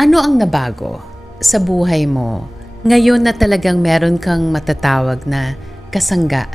Ano ang nabago sa buhay mo? Ngayon na talagang meron kang matatawag na kasangga,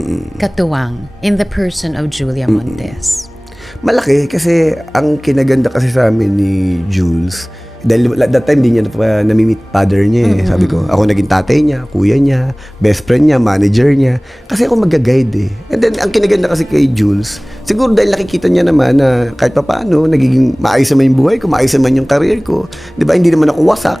katuwang in the person of Julia Montes? Malaki kasi ang kinaganda kasi sa amin ni Jules, dahil at that time di niya pa namimit father niya eh. Sabi ko, ako naging tatay niya, kuya niya, best friend niya, manager niya. Kasi ako mag-guide eh. And then, ang kinaganda kasi kay Jules, siguro dahil nakikita niya naman na kahit pa paano, nagiging maayos naman yung buhay ko, maayos naman yung career ko. Di ba, hindi naman ako wasak.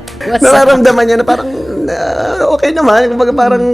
Wasak. Nararamdaman niya na parang, ah, okay naman. Kumbaga parang,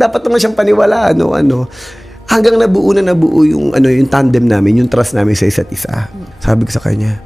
dapat naman siyang paniwalaan, ano, ano hanggang nabuo na nabuo yung ano yung tandem namin, yung trust namin sa isa't isa. Sabi ko sa kanya,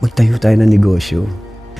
magtayo tayo ng negosyo.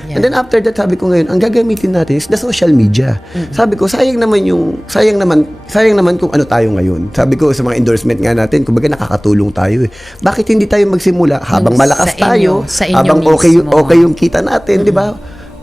Yeah. And then after that, sabi ko ngayon, ang gagamitin natin is the social media. Sabi ko, sayang naman yung, sayang naman, sayang naman kung ano tayo ngayon. Sabi ko sa mga endorsement nga natin, kumbaga nakakatulong tayo eh. Bakit hindi tayo magsimula habang Yung malakas sa inyo, tayo, sa inyo habang okay, mismo. okay yung kita natin, di ba?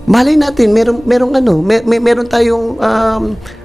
Malay natin, meron, merong ano, may, may, meron tayong um,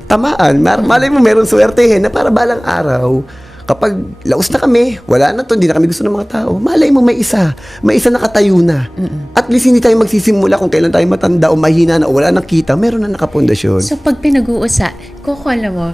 tamaan. Mar- malay mo, meron swertehin na para balang araw, kapag laos na kami, wala na to, hindi na kami gusto ng mga tao, malay mo may isa, may isa nakatayo na. At least hindi tayo magsisimula kung kailan tayo matanda o mahina na o wala nang kita, meron na nakapundasyon. So pag pinag-uusa, Coco, alam mo,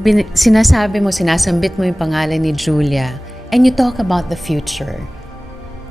bin- sinasabi mo, sinasambit mo yung pangalan ni Julia and you talk about the future.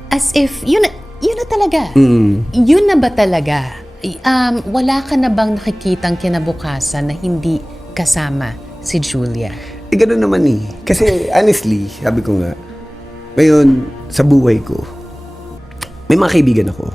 As if, yun na, yun na talaga. Mm. Yun na ba talaga? Um, wala ka na bang nakikitang kinabukasan na hindi kasama si Julia? Eh, ganun naman eh. Kasi honestly, sabi ko nga, ngayon, sa buhay ko, may mga kaibigan ako.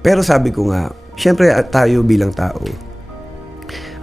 Pero sabi ko nga, syempre at tayo bilang tao,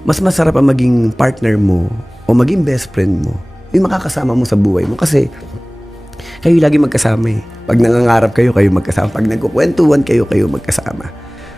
mas masarap ang maging partner mo o maging best friend mo, yung makakasama mo sa buhay mo. Kasi, kayo lagi magkasama eh. Pag nangangarap kayo, kayo magkasama. Pag nagkukwentuhan kayo, kayo magkasama.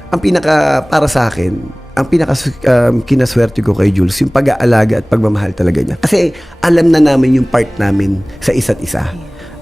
Ang pinaka, para sa akin, ang pinaka um, kinaswerte ko kay Jules, yung pag-aalaga at pagmamahal talaga niya. Kasi alam na namin yung part namin sa isa't isa.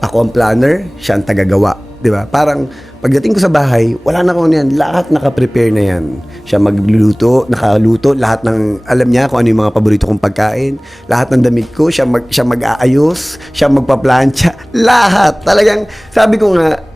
Ako ang planner, siya ang tagagawa. Di ba? Parang pagdating ko sa bahay, wala na ko yan. Lahat naka-prepare na yan. Siya magluluto, nakaluto, lahat ng, alam niya kung ano yung mga paborito kong pagkain. Lahat ng damit ko, siya, mag, siya mag-aayos, siya magpa-plancha. Lahat. Talagang, sabi ko nga,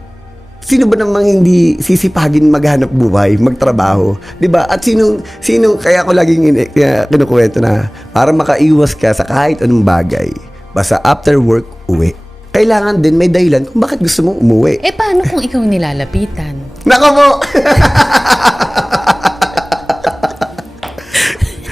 sino ba namang hindi sisipagin maghanap buhay, magtrabaho, 'di ba? At sino sino kaya ako laging kinukuwento na para makaiwas ka sa kahit anong bagay. Basta after work, uwi. Kailangan din may dahilan kung bakit gusto mong umuwi. Eh, paano kung ikaw nilalapitan? Nako mo!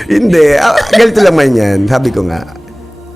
Hindi. Ah, ganito lang man yan. Sabi ko nga.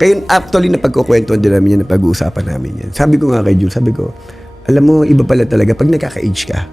Kayo, actually, napagkukwentuhan din namin yan, napag-uusapan namin yan. Sabi ko nga kay Jules, sabi ko, alam mo, iba pala talaga pag nagkaka-age ka.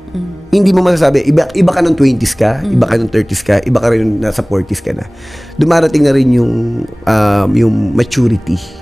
Hindi mo masasabi, iba, iba ka ng 20s ka, iba ka ng 30s ka, iba ka rin nasa 40s ka na. Dumarating na rin yung, um, yung maturity